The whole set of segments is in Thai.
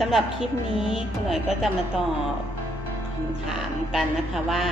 สำหรับคลิปนี้คุณหน่อยก็จะมาตอบคำถามกันนะคะว่า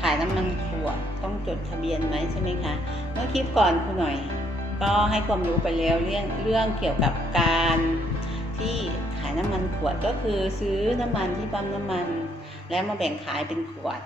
ขายน้ำมันขวดต้องจดทะเบียนไหมใช่ไหมคะ เมื่อคลิปก่อนคุณหน่อย ก็ให้ความรู้ไปแล้วเรื่องเรื่องเกี่ยวกับการที่ขายน้ำมันขวดก็คือซื้อน้ำมันที่ปั๊มน้ำมัน แล้วมาแบ่งขายเป็นขวด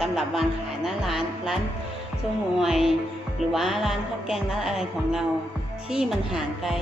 สำหรับวางขายหน้าร้านร้านช่วงมวยหรือว่าร้านข้าวแกงร้านอะไรของเราที่มันห่างไกล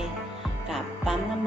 กับ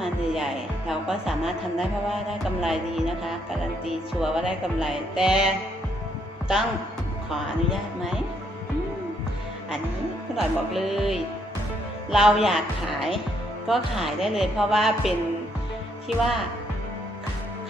มันใหญ่ๆ เราก็สามารถทำได้เพราะว่าได้กำไรดีนะคะ การันตีชัวร์ว่าได้กำไร แต่ต้องขออนุญาตไหมอันนี้คุณหน่อยบอกเลย เราอยากขายก็ขายได้เลย เพราะว่าเป็นที่ว่า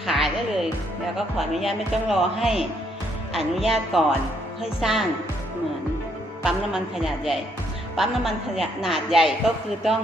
ขายได้เลย แล้วก็ขออนุญาตไม่ต้องรอให้อนุญาตก่อนค่อยสร้างเหมือนปั๊มน้ำมันขนาดใหญ่ ปั๊มน้ำมันขนาดใหญ่ก็คือต้อง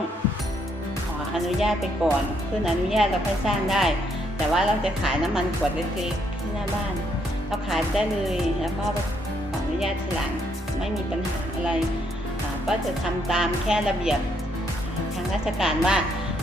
อนุญาตไปก่อนขึ้นอนุญาตเราค่อยสร้างได้ แต่ว่าเราจะขายน้ำมันขวดเล็กๆที่หน้าบ้านเราขายได้เลยแล้วก็ขออนุญาตทีหลังไม่มีปัญหาอะไร ก็จะทำตามแค่ระเบียบทางราชการว่า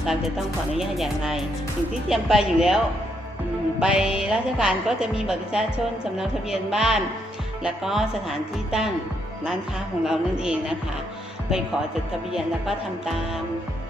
เราจะต้องขออนุญาตอย่างไรสิ่งที่เตรียมไปอยู่แล้วไปราชการก็จะมีบัตรประชาชนสำเนาทะเบียนบ้าน แล้วก็สถานที่ตั้งร้านค้าของเรานั่นเองนะคะ ไปขอจดทะเบียนแล้วก็ทำตาม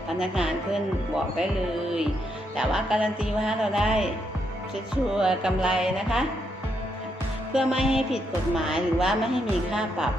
พนักงานเพื่อนบอกได้เลย แต่ว่าการันตีว่าเราได้ชัวร์กำไรนะคะ เพื่อไม่ให้ผิดกฎหมายหรือว่าไม่ให้มีค่าปรับ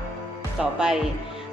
ต่อไป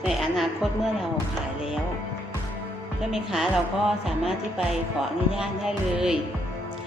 ในอนาคตเมื่อเราขายแล้วใช่ไหมคะเราก็สามารถที่ไปขออนุญาตได้เลย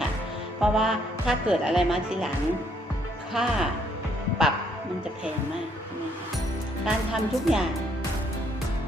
ค่ะ เพราะว่าถ้าเกิดอะไรมาทีหลังค่าปรับมันจะแพงมากใช่ไหมคะการทำทุกอย่าง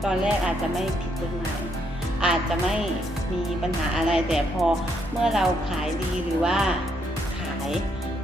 ตอนแรกอาจจะไม่ผิดกฎหมาย อาจจะไม่มีปัญหาอะไรแต่พอเมื่อเราขายดีหรือว่าขาย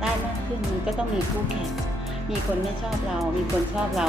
ได้มากขึ้นมันก็ต้องมีคู่แข่งมีคนไม่ชอบเรา มีคนชอบเรา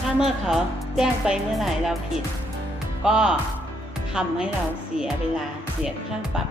ถ้าเมื่อเขาแจ้งไปเมื่อไหร่เราผิด ก็ทำให้เราเสียเวลาเสียค่าปรับ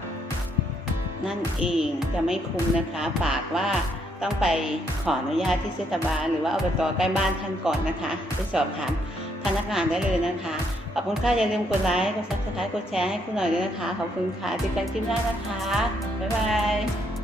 นั่นเองจะไม่คุ้มนะคะฝากว่าต้องไปขออนุญาตที่เทศบาลหรือว่าอบตใกล้บ้านท่านก่อนนะคะ ไปสอบถามพนักงานได้เลยนะคะ ขอบคุณค่ะอย่าลืมกดไลค์ กดซับสไครต์กดแชร์ให้คุณหน่อยด้วยนะคะ ขอบคุณค่ะติดกันคลิปหน้านะคะ บ๊ายบาย